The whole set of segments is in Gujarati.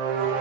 you.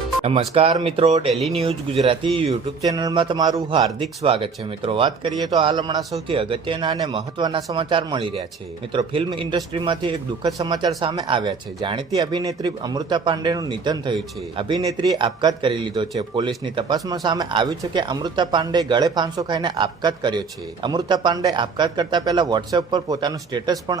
નમસ્કાર મિત્રો ડેલી ન્યૂઝ ગુજરાતી યુટ્યુબ ચેનલમાં તમારું હાર્દિક સ્વાગત છે. મિત્રો, વાત કરીએ તો હાલ હમણાં સૌથી અગત્યના અને મહત્વના સમાચાર મળી રહ્યા છે. મિત્રો ફિલ્મ ઇન્ડસ્ટ્રીમાંથી એક દુઃખદ સમાચાર સામે આવ્યા છે. જાણીતી અભિનેત્રી અમૃતા પાંડેનું નિધન થયું છે. અભિનેત્રીએ આપઘાત કરી લીધો છે. પોલીસની તપાસમાં સામે આવ્યું છે કે અમૃતા પાંડે ગળે ફાંસો ખાઈને આપઘાત કર્યો છે. અમૃતા પાંડે આપઘાત કરતા પહેલા વોટ્સએપ પર પોતાનું સ્ટેટસ પણ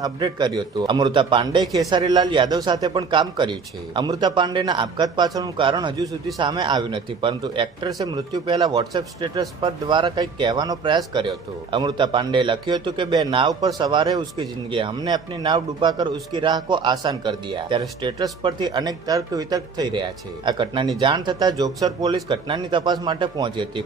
અપડેટ કર્યું હતું. અમૃતા પાંડે ખેસારીલાલ યાદવ સાથે પણ કામ કર્યું છે. અમૃતા પાંડેના આપઘાત પાછળનું કારણ હજુ સુધી સામે આવ્યું નથી, પરંતુ એક્ટ્રેસે મૃત્યુ પહેલા વોટ્સએપ સ્ટેટસ પર દ્વારા કંઈક કહેવાનો પ્રયાસ કર્યો હતો. અમૃતા પાંડે લખ્યું હતું કે બે નાવ પર સવારે ઉસકી જિંદગી, હમને અપની નાવ ડૂબાકર ઉસકી રાહ કો આસાન કર દિયા. ત્યારે સ્ટેટસ પરથી અનેક તર્ક વિતર્ક થઈ રહ્યા છે. આ ઘટનાની જાણ થતા જોગસર પોલીસ ઘટનાની તપાસ માટે પહોંચી હતી.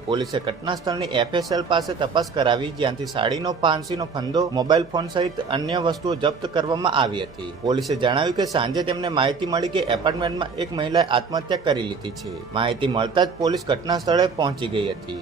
પોલીસે ઘટના સ્થળની એફએસએલ પાસે તપાસ કરાવી, જ્યાંથી સાડીનો, ફાંસીનો ફંદો, મોબાઈલ ફોન સહિત અન્ય વસ્તુઓ જપ્ત કરવામાં આવી હતી. પોલીસે જણાવ્યું કે સાંજે તેમને માહિતી મળી કે એપાર્ટમેન્ટમાં એક મહિલાએ આત્મહત્યા કરી લીધી છે. માહિતી મળતા જ પોલીસ ઘટના સ્થળે પહોંચી ગઈ હતી.